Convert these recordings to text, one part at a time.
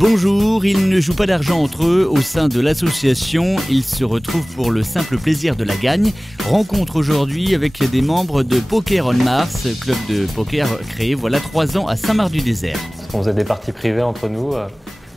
Bonjour, ils ne jouent pas d'argent entre eux au sein de l'association, ils se retrouvent pour le simple plaisir de la gagne. Rencontre aujourd'hui avec des membres de Poker on Mars, club de poker créé voilà trois ans à Saint-Marc-du-Désert. On faisait des parties privées entre nous euh,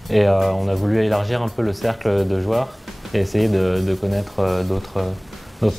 et euh, on a voulu élargir un peu le cercle de joueurs et essayer de, connaître euh, d'autres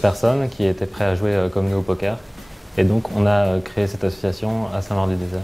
personnes qui étaient prêts à jouer comme nous au poker. Et donc on a créé cette association à Saint-Marc-du-Désert.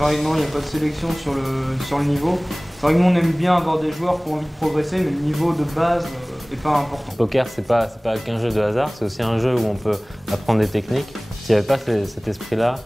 Pareillement, il n'y a pas de sélection sur le, sur le niveau. Pareillement, on aime bien avoir des joueurs qui ont envie de progresser, mais le niveau de base n'est euh, pas important. Le poker, c'est pas, pas qu'un jeu de hasard, c'est aussi un jeu où on peut apprendre des techniques. S'il n'y avait pas cet esprit-là,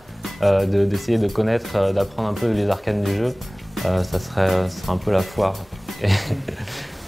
euh, d'essayer de, connaître, euh, d'apprendre un peu les arcanes du jeu, ça, serait, un peu la foire.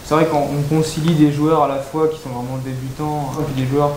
c'est vrai qu'on concilie des joueurs à la fois qui sont vraiment débutants, et des joueurs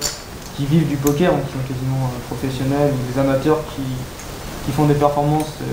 qui vivent du poker, qui sont quasiment professionnels, ou des amateurs qui, qui font des performances euh,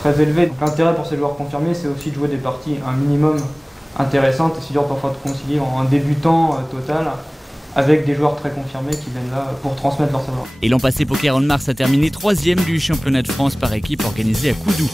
très élevées. l'intérêt pour ces joueurs confirmés, c'est aussi de jouer des parties un minimum intéressantes. C'est dur parfois de concilier un débutant euh, total avec des joueurs très confirmés qui viennent là pour transmettre leur savoir. Et l'an passé, Poker on Mars a terminé troisième du championnat de France par équipe organisé à Coudou.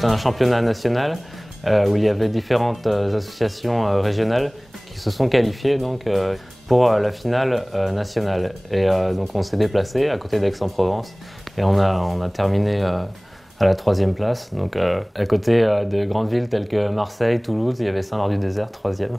C'est un championnat national où il y avait différentes associations régionales qui se sont qualifiées. Donc, pour euh, la finale euh, nationale. Et euh, donc on s'est déplacé à côté d'Aix-en-Provence et on a, on a terminé à la troisième place. Donc à côté de grandes villes telles que Marseille, Toulouse, il y avait Saint-Maur-du-Désert, troisième.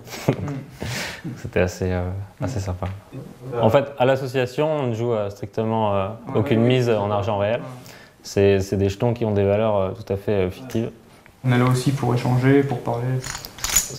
C'était assez, assez sympa. En fait, à l'association, on ne joue strictement aucune mise en argent réel. C'est des jetons qui ont des valeurs tout à fait fictives. On est là aussi pour échanger, pour parler.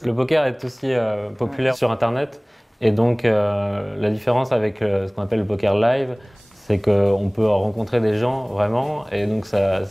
Le poker est aussi populaire sur Internet. Et donc, euh, la différence avec euh, ce qu'on appelle le poker live, c'est qu'on peut rencontrer des gens vraiment, et donc ça,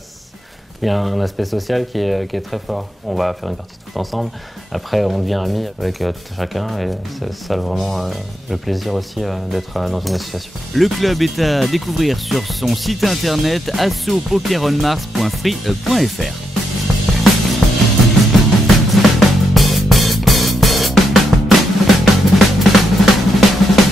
il y a un aspect social qui est, qui est, très fort. On va faire une partie tout ensemble, après on devient amis avec euh, tout chacun, et c'est ça vraiment le plaisir aussi d'être dans une association. Le club est à découvrir sur son site internet assopokeronmars.free.fr.